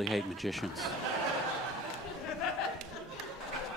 magicians.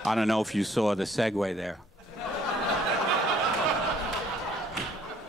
I don't know if you saw the segue there.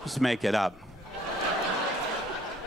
Just make it up.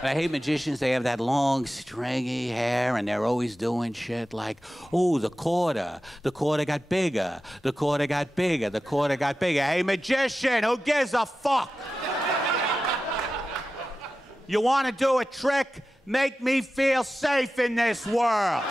I hate magicians. They have that long, stringy hair, and they're always doing shit like, "Oh, the quarter, the quarter got bigger, the quarter got bigger, the quarter got bigger." Hey, magician, who gives a fuck? you want to do a trick? Make me feel safe in this world.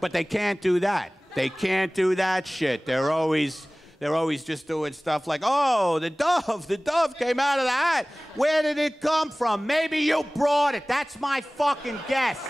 but they can't do that. They can't do that shit. They're always they're always just doing stuff like, oh, the dove, the dove came out of the hat. Where did it come from? Maybe you brought it. That's my fucking guess.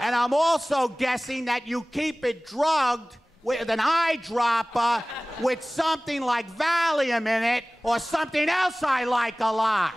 and I'm also guessing that you keep it drugged with an eyedropper with something like Valium in it or something else I like a lot.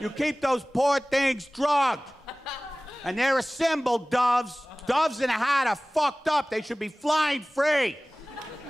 you keep those poor things drugged. And they're a symbol, doves. Doves in a hat are fucked up. They should be flying free.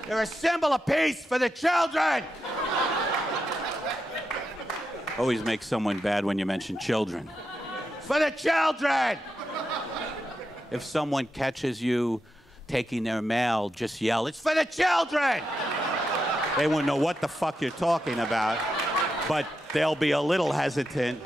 They're a symbol of peace for the children. Always makes someone bad when you mention children. For the children! If someone catches you taking their mail, just yell, It's for the children! they won't know what the fuck you're talking about, but they'll be a little hesitant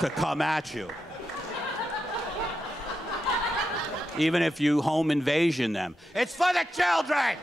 to come at you. even if you home invasion them. It's for the children!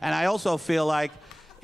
and I also feel like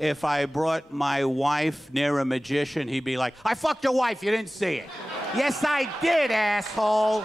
if I brought my wife near a magician, he'd be like, I fucked your wife, you didn't see it. yes, I did, asshole.